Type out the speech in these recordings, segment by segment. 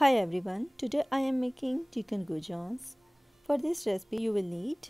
Hi everyone, today I am making chicken goujons. For this recipe you will need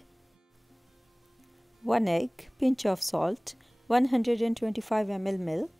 1 egg, pinch of salt, 125 ml milk,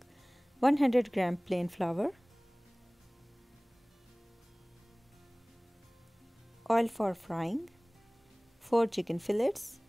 100 gram plain flour, oil for frying, 4 chicken fillets,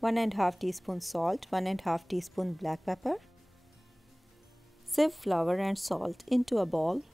1 and half teaspoon salt, 1 and half teaspoon black pepper. Sieve flour and salt into a bowl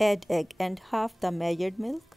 Add egg and half the measured milk.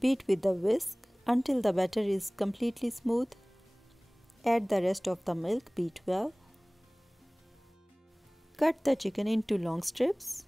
Beat with the whisk until the batter is completely smooth. Add the rest of the milk, beat well. Cut the chicken into long strips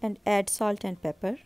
and add salt and pepper.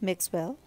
Mix well.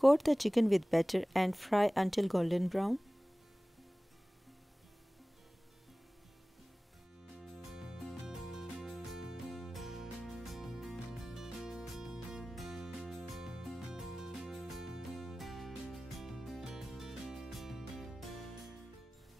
Coat the chicken with batter and fry until golden brown.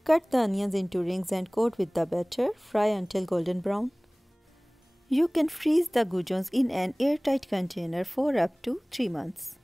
Cut the onions into rings and coat with the batter. Fry until golden brown. You can freeze the goujons in an airtight container for up to 3 months.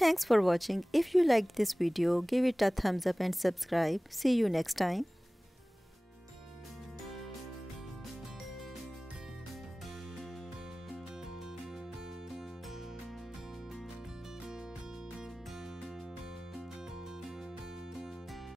Thanks for watching. If you liked this video, give it a thumbs up and subscribe. See you next time.